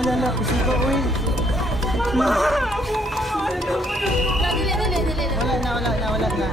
na. Kusipa, uy. Dili, dili, dili, dili. Wala na, wala na, wala na.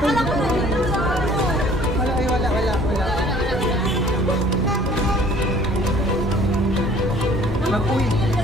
Ko na ano. Wala, wala, wala, wala.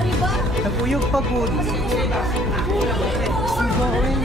Diba? Nag-uyog pagod. Kusipa, uy.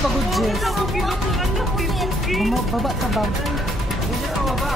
pagod pagod Jess. Mama, baba ka ba? Hindi ka baba.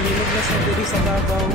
Nilog na sa diri sa babaw.